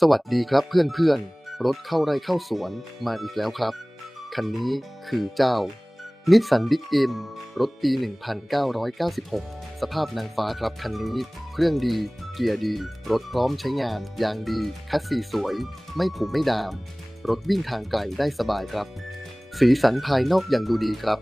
สวัสดีครับเพื่อนๆ รถเข้าไร่เข้าสวนมาอีกแล้วครับ คันนี้คือเจ้านิสสันบิ๊กเอ็มรถปี 1996 สภาพนางฟ้าครับคันนี้ เครื่องดี เกียร์ดี รถพร้อมใช้งาน ยางดี คัสซีสวย ไม่ผุไม่ดาม รถวิ่งทางไกลได้สบายครับ สีสันภายนอกอย่างดูดีครับ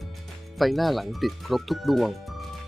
ไฟหน้าหลังติดครบทุกดวง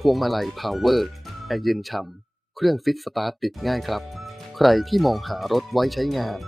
พวงมาลัยพาวเวอร์แอร์เย็นฉ่ำเครื่องฟิตสตาร์ทติดง่ายครับ ใครที่มองหารถไว้ใช้งาน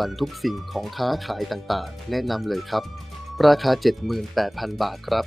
บรรทุกสิ่งของค้าขายต่างๆ แนะนำเลยครับ ราคา 78,000 บาทครับ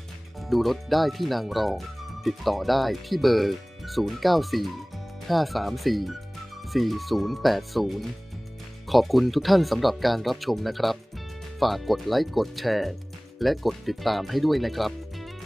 ดูรถได้ที่นางรอง ติดต่อได้ที่เบอร์ 094 534 4080ขอบคุณทุกท่านสำหรับการรับชมนะครับ ฝากกดไลค์กดแชร์ และกดติดตามให้ด้วยนะครับ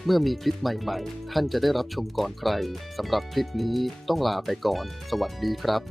เมื่อมีคลิปใหม่ๆ ท่านจะได้รับชมก่อนใครสำหรับคลิปนี้ต้องลาไปก่อน สวัสดีครับ